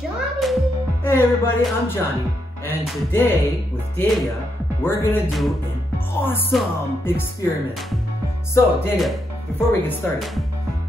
Johnny. Hey everybody, I'm Johnny, and today with Delia, we're gonna do an awesome experiment. So, Delia, before we get started,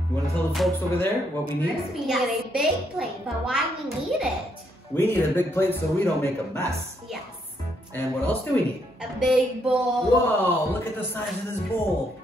you wanna tell the folks over there what we need? First, we need a big plate, but why we need it? We need a big plate so we don't make a mess. Yes. And what else do we need? A big bowl. Whoa, look at the size of this bowl.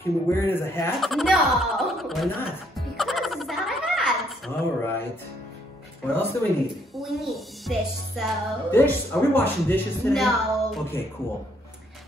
Can we wear it as a hat? No. Why not? Because it's not a hat. All right. What else do we need? We need dish soap. Dish? Are we washing dishes today? No. Okay, cool.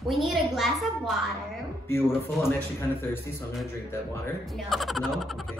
We need a glass of water. Beautiful. I'm actually kind of thirsty, so I'm gonna drink that water. No. No? Okay.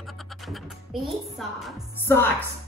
We need socks. Socks.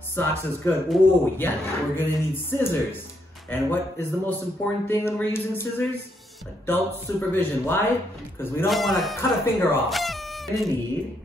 Socks is good. Oh, yeah. We're gonna need scissors. And what is the most important thing when we're using scissors? Adult supervision. Why? Because we don't want to cut a finger off. We're gonna need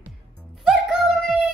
Food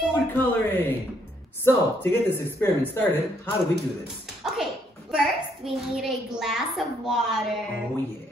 coloring. food coloring. So, to get this experiment started, how do we do this? Okay, first we need a glass of water Oh, yeah.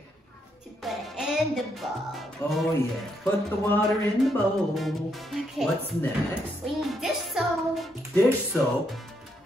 to put it in the bowl. Oh, yeah. Put the water in the bowl. Okay. What's next? We need dish soap. Dish soap.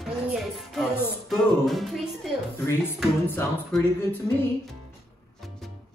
We need a spoon. A spoon. Three spoons. Three spoons sounds pretty good to me.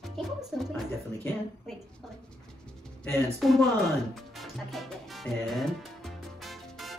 Can you hold the spoon, I definitely can. Wait, hold it. And spoon one. Okay, good. And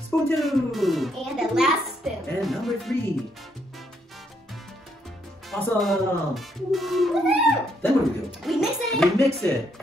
spoon two. And the last spoon. And number three. Awesome. Then what do we do? We mix it. We mix it.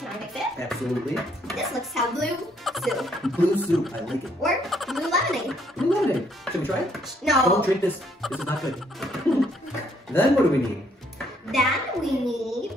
Can I mix it? Absolutely. This looks how blue soup Blue soup. I like it. or blue lemonade. Blue lemonade. Should we try it? No. Don't drink this. This is not good. then what do we need? Then we need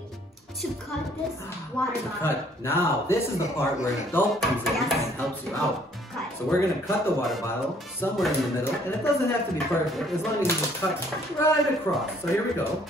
to cut this ah, water bottle. cut. Now, this is the part where an adult comes in Yes. and helps you out. Cut. So we're gonna cut the water bottle somewhere in the middle, and it doesn't have to be perfect, as long as you just cut right across. So here we go.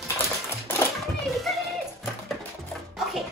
Hey, we cut it. Okay,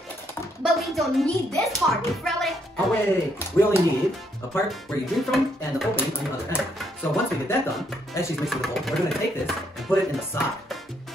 but we don't need this part. We throw it oh, Away! We only need a part where you drink from and the opening on the other end. So once we get that done, as she's mixing the bowl, we're gonna take this and put it in the sock.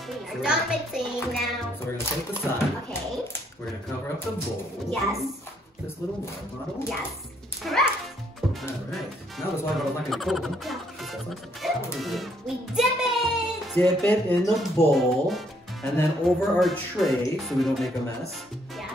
We are done mixing now. So we're gonna take the sock, Okay. we're gonna cover up the bowl. Yes. This little water bottle. Yes. Correct. Alright. Now this water bottle's not gonna be cold. Yeah. What do we? We dip it. Dip it in the bowl, and then over our tray, so we don't make a mess, Yes.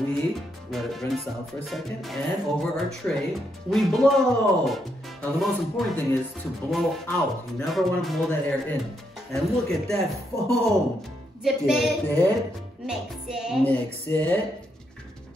we let it rinse out for a second, and over our tray, we blow. Now the most important thing is to blow out. You never want to blow that air in. And look at that foam. Dip Dip it. it, Mix it. mix it,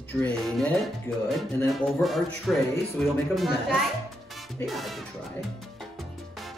drain it, good. And then over our tray, so we don't make a mess. try? Yeah, I could try.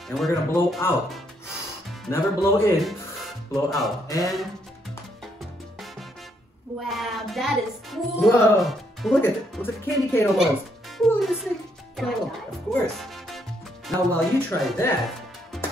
And we're gonna blow out. Never blow in, blow out. And Wow, that is cool. whoa, look at it. Looks like a candy cane almost. Ooh, me see. Can I Oh. Of course. Now while you try that,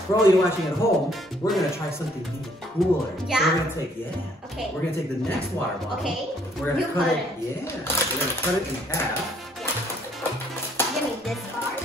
for all you watching at home, we're gonna try something even cooler. Yeah? We're gonna take, yeah. Okay. We're gonna take the next water bottle. Okay. We're gonna You cut, cut it. it. Yeah. We're gonna cut it in half. Yeah. Give me this part.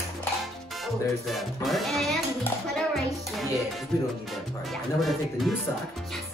Oh. There's that part. And we put it right here. Yeah, because we don't need that part. Yeah. And then we're gonna take the new sock. Yes.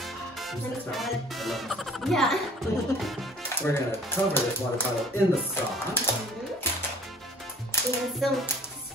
New Let me sock. try it. I love. Yeah. We're gonna cover this water bottle in the sock. Mm-hmm. And so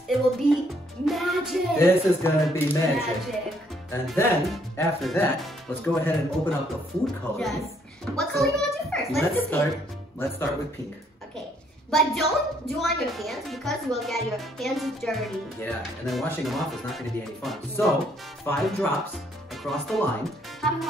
it will be magic. This is gonna be magic. Magic. And then, after that, let's go ahead and open up the food coloring. Yes. What color do you want to do first? Let's, Let's do start, pink. let's start with pink. Okay. But don't do on your hands because you will get your hands dirty. Yeah, and then washing them off is not gonna be any fun. So, five drops across the line. How you?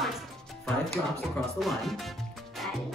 Five drops across the line. Ready?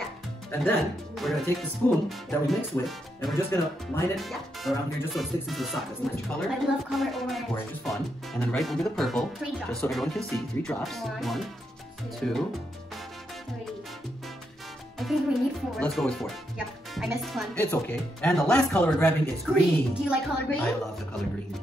Yeah. And then, we're gonna take the spoon that we mixed with, and we're just gonna line it Yeah. around here just so it sticks into the sock. That's which color? I love color orange. Orange is fun. And then right under the purple, Three drops. just so everyone can see, three drops. One, One, two. three. I think we need four. Let's go with four. Yep. I missed one. It's okay. And the last color we're grabbing is green. Do you like color green? I love the color green.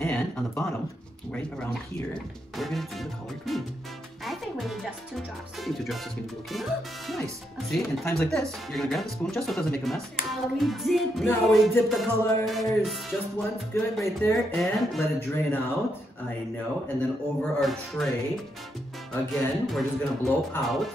And on the bottom, right around here, we're gonna do the color green. I think we just two drops. I think two drops is gonna be okay. nice. See, in times like this, you're gonna grab the spoon just so it doesn't make a mess. Now we dip Now we dip the colors. Just once, good right there. And let it drain out. I know. And then over our tray, again, we're just gonna blow out.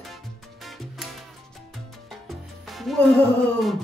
Whoa!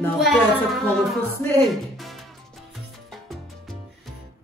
Now that's a colorful snake.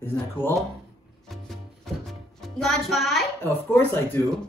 Isn't that cool? You wanna try? Of course I do.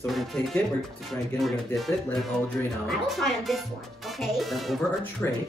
So we're gonna take it, we're to try again, we're gonna dip it, let it all drain out. I will try on this one, okay? Then over our tray.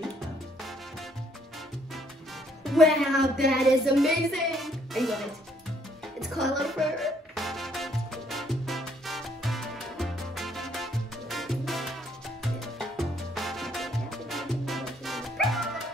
Wow, that is amazing! I love it. It's colorful.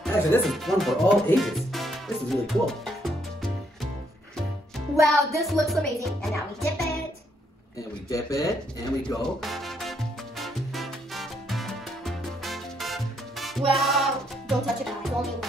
Actually, this is one for all ages. This is really cool. Wow, this looks amazing. And now we dip it. And we dip it, and we go. Wow. Don't touch it, guys. Only one.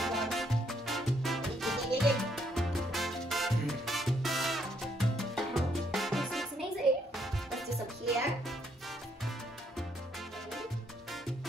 This looks amazing. Let's do.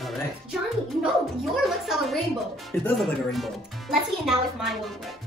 All right. Johnny, you know, your looks like a rainbow. It does look like a rainbow. Let's see it now if mine will work.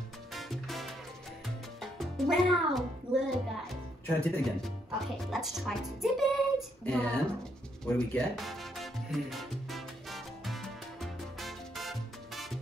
Wow, look guys. Try to dip it again. Okay, let's try to dip it. Wow. And what do we get?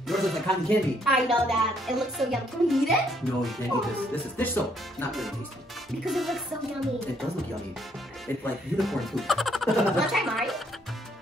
Yours looks like cotton candy. I know that. It looks so yummy. Can we eat it? No, you can't eat this. Oh. This is dish soap. Not really tasty. Because it looks so yummy. It does look yummy. It's like unicorn food. Wanna try mine?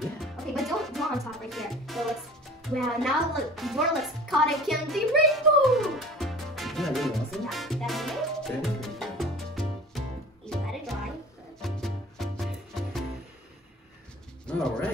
yeah. Okay, but don't draw on top right here. It looks wow. Now look, your looks cotton candy rainbow.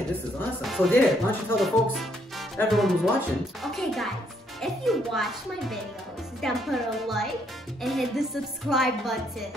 All this is awesome. So, Delia, why don't you tell the folks, everyone who's watching, Okay, guys. If you watch my videos, then put a like and hit the subscribe button.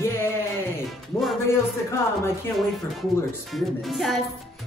yay! More videos to come. I can't wait for cooler experiments. Because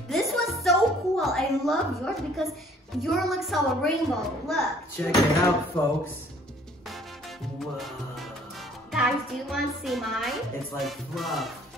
this was so cool. I love yours because your looks like a rainbow. Look. Check it out, folks. Whoa. Guys, do you want to see mine? It's like fluff.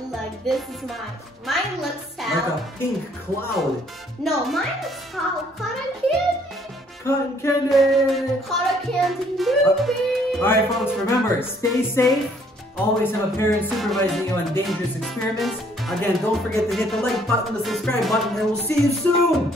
Look, this is mine. Mine looks Like a pink cloud. No, mine looks how cotton candy. Cotton candy! Cotton candy movie. Uh, all right, folks, remember, stay safe. Always have a parent supervising you on dangerous experiments. Again, don't forget to hit the like button, the subscribe button, and we'll see you soon.